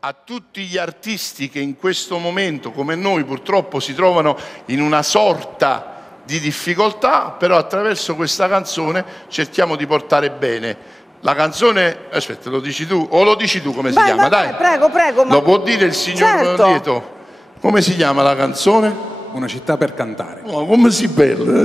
a tutti gli artisti che in questo momento, come noi, purtroppo si trovano in una sorta di difficoltà, però attraverso questa canzone cerchiamo di portare bene. La canzone, aspetta, lo dici tu o lo dici tu come si Vai, chiama? vai, Dai, prego, prego, ma- Lo può dire il signor Certo. Lieto? Come si chiama la canzone? Una città per cantare. Oh, come si bella!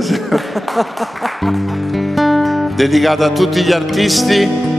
Dedicata a tutti gli artisti.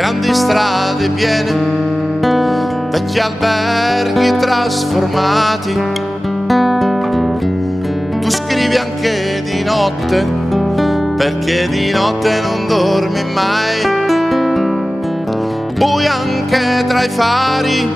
Grandi strade piene, vecchi alberghi trasformati. Tu scrivi anche di notte, perché di notte non dormi mai. Buia anche tra i fari,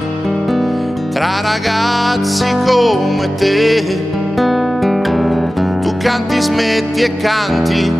tra ragazzi come te. Tu canti, smetti e canti,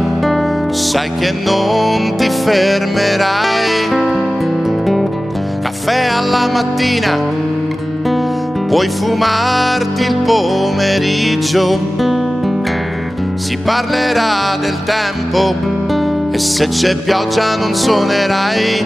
sai che non ti fermerai. Caffè alla mattina, puoi fumarti il pomeriggio. Si parlerà del tempo e se c'è pioggia non suonerai.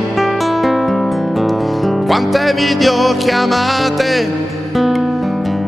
Quante videochiamate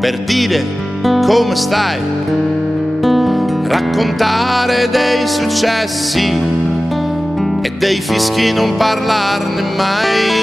per dire come stai, raccontare dei successi e dei fischi non parlarne mai.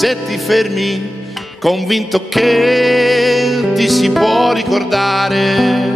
Se ti fermi convinto che ti si può ricordare,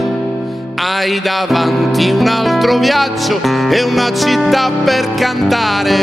hai davanti un altro viaggio e una città per cantare.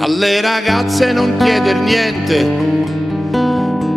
Alle ragazze non chieder niente,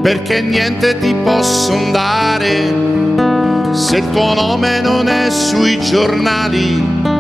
perché niente ti possono dare. Se il tuo nome non è sui giornali,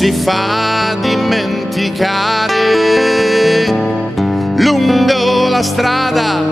si fa dimenticare. Lungo la strada,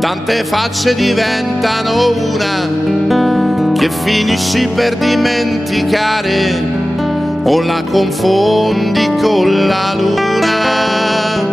tante facce diventano una, che finisci per dimenticare o la confondi con la luna.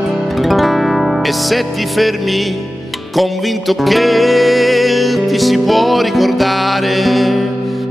E se ti fermi convinto che ti si può ricordare,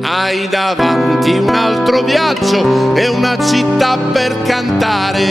hai davanti un altro viaggio città per cantare.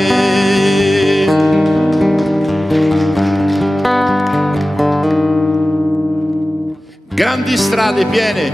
Grandi strade piene,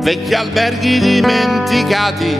vecchi alberghi dimenticati.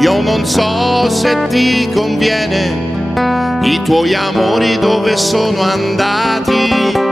Io non so se ti conviene, i tuoi amori dove sono andati.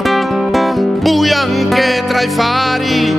Buia anche tra i fari,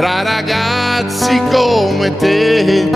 tra ragazzi come te.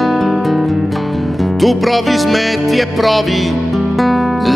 Tu provi, smetti e provi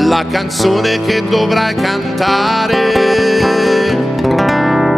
la canzone che dovrai cantare.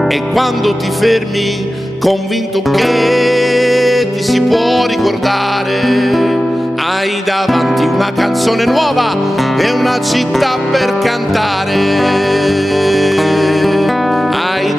E quando ti fermi, convinto che ti si può ricordare, hai davanti una canzone nuova e una città per cantare.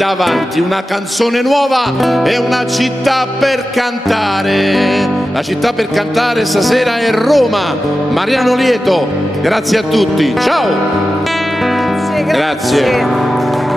Davanti una canzone nuova e una città per cantare. La città per cantare stasera è Roma. Mariano Lieto, grazie a tutti. Ciao! Grazie, Grazie.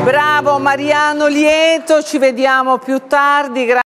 Bravo Mariano Lieto, ci vediamo più tardi. Gra-